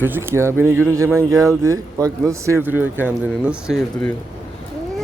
Çocuk ya beni görünce hemen geldi. Bak nasıl sevdiriyor kendini. Nasıl sevdiriyor.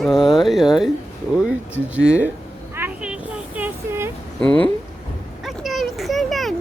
Ay ay. Oy cici. Hı?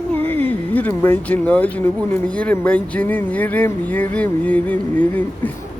Uy, yerim ben senin ağacını burnunu yerim ben senin yerim yerim yerim yerim.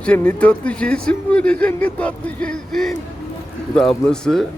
Sen ne tatlı şeysin böyle sen ne tatlı şeysin. Bu da ablası.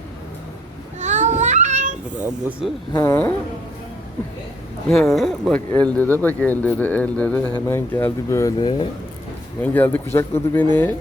Bu da ablası. Ha? Ha, bak ellere bak ellere ellere hemen geldi böyle. Hemen geldi kucakladı beni.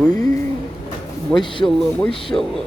Uy, maşallah maşallah.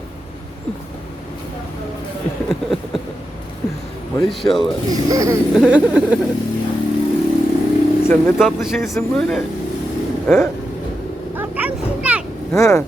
maşallah. Sen ne tatlı şeysin böyle. He? Ha.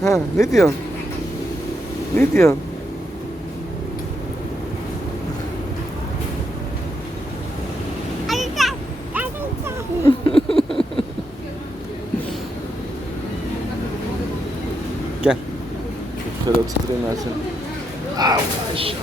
Ha, ne diyorsun? Ne diyorsun? Gel. Şöyle oturtayım ben seni. Aa, maşallah.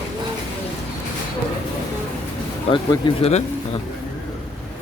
Bak bakayım şöyle. Ha.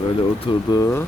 Böyle oturdu.